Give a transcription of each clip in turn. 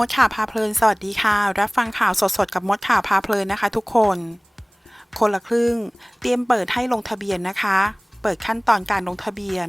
มดข่าวพาเพลิน สวัสดีค่ะ รับฟังข่าวสดๆ กับมดข่าวพาเพลินนะคะ ทุกคน คนละครึ่ง เตรียมเปิดให้ลงทะเบียนนะคะ เปิดขั้นตอนการลงทะเบียน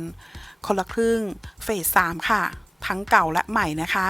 คนละครึ่ง เฟส3ค่ะ ทั้งเก่าและใหม่นะคะ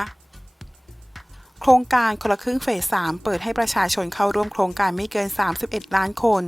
โครงการคนละครึ่งเฟส3เปิดให้ประชาชนเข้าร่วมโครงการไม่เกิน 31 ล้านคน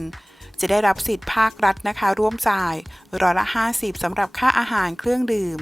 จะได้รับสิทธิภาครัฐนะคะ ร่วมจ่ายร้อยละ 50สำหรับค่าอาหารเครื่องดื่ม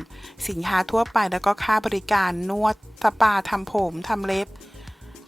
สินค้าทั่วไปแล้วก็ค่าบริการนวดสปาทำผมทำเล็บ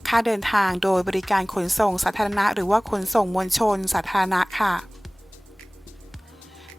ค่าเดินทางโดยบริการขนส่งสาธารณะ หรือว่าขนส่งมวลชนสาธารณะค่ะ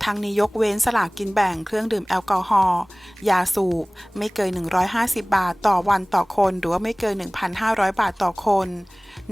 ทางนี้ยกเว้นสลากกินแบ่งเครื่องดื่มแอลกอฮอล์ยาสูบ ไม่เกิน 150 บาทต่อวันต่อคน หรือว่าไม่เกิน 1,500 บาทต่อคน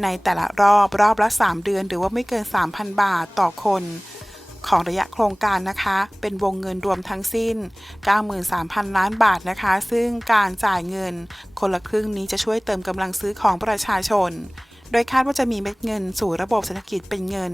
ในแต่ละรอบรอบละ 3 เดือน หรือว่าไม่เกิน 3,000 บาทต่อคนของระยะโครงการนะคะ เป็นวงเงินรวมทั้งสิ้น 93,000 ล้านบาทนะคะ ซึ่งการจ่ายเงินคนละครึ่งนี้จะช่วยเติมกำลังซื้อของประชาชน โดยคาดว่าจะมีเม็ดเงินสู่ระบบเศรษฐกิจเป็นเงิน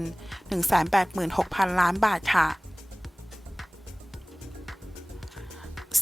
186,000 ล้านบาทค่ะ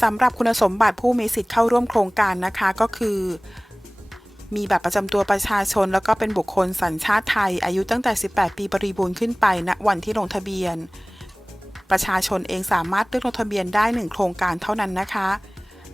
สำหรับคุณสมบัติผู้มีสิทธิ์เข้าร่วมโครงการนะคะก็คือ มีบัตรประจำตัวประชาชน แล้วก็เป็นบุคคลสัญชาติไทย อายุตั้งแต่ 18 ปีบริบูรณ์ขึ้นไปณวันที่ลงทะเบียน ประชาชนเองสามารถเลือกลงทะเบียนได้ 1 โครงการเท่านั้นนะคะ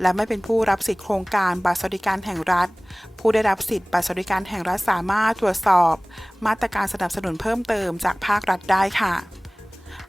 และไม่เป็นผู้รับสิทธิโครงการบัตรสวัสดิการแห่งรัฐ ผู้ได้รับสิทธิบัตรสวัสดิการแห่งรัฐสามารถตรวจสอบ มาตรการสนับสนุนเพิ่มเติมจากภาครัฐได้ค่ะ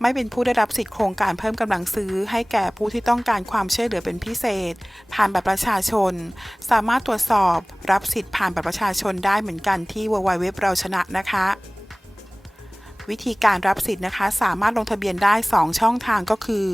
ไม่เป็นผู้ได้รับสิทธิโครงการเพิ่มกำลังซื้อ ให้แก่ผู้ที่ต้องการความช่วยเหลือเป็นพิเศษ ผ่านบัตรประชาชน สามารถตรวจสอบรับสิทธิ์ผ่านบัตรประชาชนได้เหมือนกันที่ www เราชนะนะคะวิธีการรับสิทธิ์นะคะ สามารถลงทะเบียนได้ 2 ช่องทางก็คือ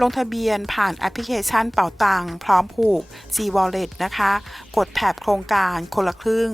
ลงทะเบียนผ่านแอปพลิเคชันเป่าตังพร้อมผูก G Wallet นะคะ กดแถบโครงการคนละครึ่ง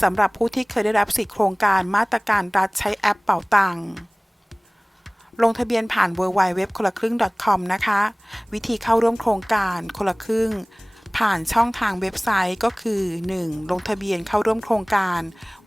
สำหรับผู้ที่เคยได้รับสิทธิโครงการมาตรการรัฐใช้แอปเป่าตัง ลงทะเบียนผ่าน w w w คนละครึ่ง .com นะคะ วิธีเข้าร่วมโครงการคนละครึ่ง ผ่านช่องทางเว็บไซต์ก็คือ 1. ลงทะเบียนเข้าร่วมโครงการ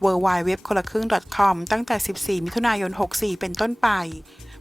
w w w คนละครึ่ง .com ตั้งแต่ 14 มิถุนายน 64 เป็นต้นไป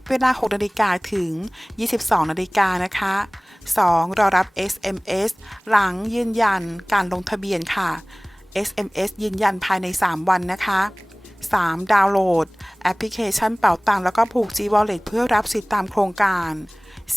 เวลา 6 นาฬิกาถึง 22 นาฬิกานะคะ 2. รอรับ SMS หลังยืนยันการลงทะเบียนค่ะ SMS ยืนยันภายใน 3 วันนะคะ 3. ดาวน์โหลด แอปพลิเคชันเป่าตังแล้วก็ผูก G Wallet เพื่อรับสิทธิ์ตามโครงการ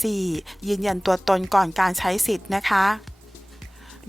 4. ยืนยันตัวตนก่อนการใช้สิทธิ์นะคะ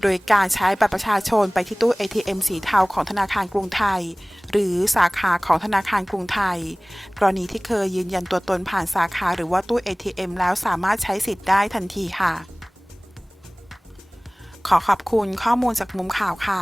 โดยการใช้บัตรประชาชนไปที่ตู้ ATM สีเทาของธนาคารกรุงไทย หรือสาขาของธนาคารกรุงไทย กรณีที่เคยยืนยันตัวตนผ่านสาขาหรือว่าตู้ ATM แล้วสามารถใช้สิทธิ์ได้ทันทีค่ะ ขอขอบคุณข้อมูลจากมุมข่าวค่ะ